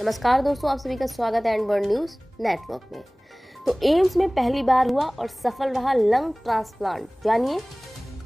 नमस्कार दोस्तों, आप सभी का स्वागत है एंड वर्ल्ड न्यूज़ नेटवर्क में। तो एम्स में पहली बार हुआ और सफल रहा लंग ट्रांसप्लांट जानिए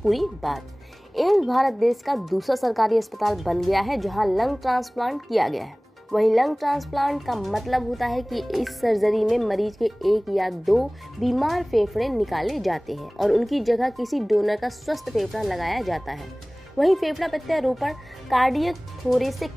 पूरी बात। एम्स भारत देश का दूसरा सरकारी अस्पताल बन गया है, जहाँ लंग ट्रांसप्लांट किया गया है। वहीं लंग ट्रांसप्लांट का मतलब होता है कि इस सर्जरी में मरीज़ के एक या दो बीमार फेफड़े निकाले जाते हैं और उनकी जगह किसी डोनर का स्वस्थ फेफड़ा लगाया जाता है। वहीं फेफड़ा प्रत्यारोपण कार्डियक थोरेसिक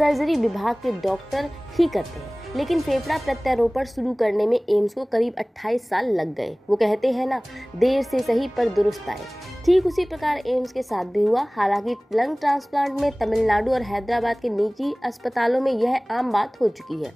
सर्जरी विभाग के डॉक्टर ही करते हैं। लेकिन फेफड़ा प्रत्यारोपण शुरू करने में एम्स को करीब 28 साल लग गए। वो कहते हैं ना, देर से सही पर दुरुस्त आए। ठीक उसी प्रकार एम्स के साथ भी हुआ। हालाँकि लंग ट्रांसप्लांट में तमिलनाडु और हैदराबाद के निजी अस्पतालों में यह आम बात हो चुकी है।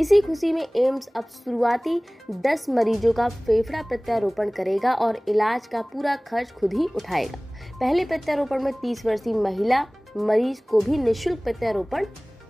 इसी खुशी में एम्स अब शुरुआती 10 मरीजों का फेफड़ा प्रत्यारोपण करेगा और इलाज का पूरा खर्च खुद ही उठाएगा। पहले प्रत्यारोपण में 30 वर्षीय महिला मरीज़ को भी निशुल्क प्रत्यारोपण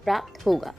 प्राप्त होगा।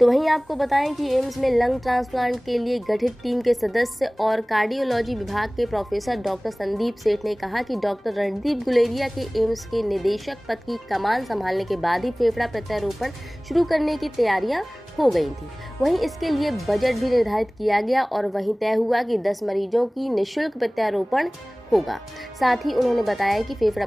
तो वहीं आपको बताएँ कि एम्स में लंग ट्रांसप्लांट के लिए गठित टीम के सदस्य और कार्डियोलॉजी विभाग के प्रोफेसर डॉक्टर संदीप सेठ ने कहा कि डॉक्टर रणदीप गुलेरिया के एम्स के निदेशक पद की कमान संभालने के बाद ही फेफड़ा प्रत्यारोपण शुरू करने की तैयारियाँ हो गई थी। वहीं इसके लिए बजट भी निर्धारित किया गया और वहीं तय हुआ कि 10 मरीजों की निःशुल्क प्रत्यारोपण होगा। साथ ही उन्होंने बताया कि फेफड़ा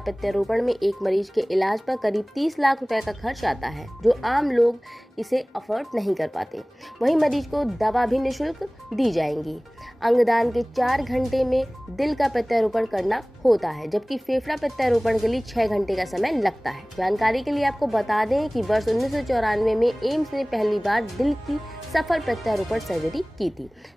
प्रत्यारोपण में एक मरीज़ के इलाज पर करीब 30 लाख रुपए का खर्च आता है, जो आम लोग इसे अफोर्ड नहीं कर पाते। वहीं मरीज़ को दवा भी निःशुल्क दी जाएँगी। अंगदान के चार घंटे में दिल का प्रत्यारोपण करना होता है, जबकि फेफड़ा प्रत्यारोपण के लिए छह घंटे का समय लगता है। जानकारी के लिए आपको बता दें कि वर्ष उन्नीस सौ चौरानवे में एम्स ने पहली बार दिल की सफल प्रत्यारोपण सर्जरी की थी।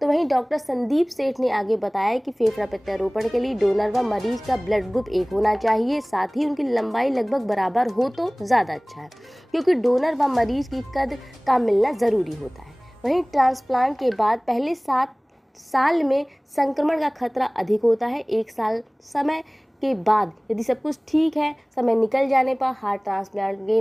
तो वहीं डॉक्टर संदीप सेठ ने आगे बताया कि फेफड़ा प्रत्यारोपण के लिए डोनर व मरीज़ का ब्लड ग्रुप एक होना चाहिए, साथ ही उनकी लंबाई लगभग बराबर हो तो ज़्यादा अच्छा है, क्योंकि डोनर व मरीज़ की कद का मिलना ज़रूरी होता है। वहीं ट्रांसप्लांट के बाद पहले सात साल में संक्रमण का खतरा अधिक होता है। एक साल समय के बाद यदि सब कुछ ठीक है, समय निकल जाने पर हार्ट ट्रांसप्लांट के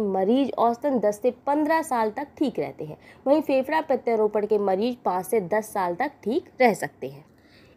मरीज़ औसतन 10 से 15 साल तक ठीक रहते हैं। वहीं फेफड़ा प्रत्यारोपण के मरीज़ 5 से 10 साल तक ठीक रह सकते हैं।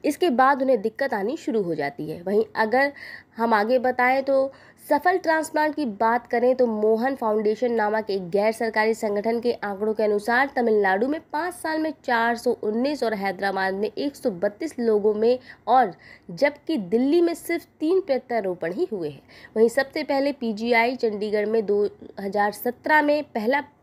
इसके बाद उन्हें दिक्कत आनी शुरू हो जाती है। वहीं अगर हम आगे बताएँ तो सफल ट्रांसप्लांट की बात करें तो मोहन फाउंडेशन नामक एक गैर सरकारी संगठन के आंकड़ों के अनुसार तमिलनाडु में पाँच साल में 419 और हैदराबाद में 132 लोगों में और जबकि दिल्ली में सिर्फ़ तीन प्रत्यारोपण ही हुए हैं। वहीं सबसे पहले पीजीआई चंडीगढ़ में 2017 में पहला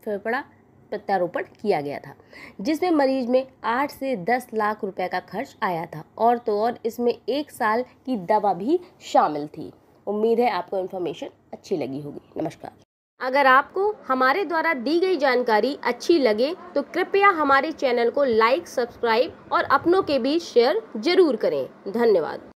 फेफड़ा प्रत्यारोपण किया गया था, जिसमें मरीज़ में आठ से दस लाख रुपए का खर्च आया था और तो और इसमें एक साल की दवा भी शामिल थी। उम्मीद है आपको इन्फॉर्मेशन अच्छी लगी होगी। नमस्कार। अगर आपको हमारे द्वारा दी गई जानकारी अच्छी लगे तो कृपया हमारे चैनल को लाइक सब्सक्राइब और अपनों के बीच शेयर ज़रूर करें। धन्यवाद।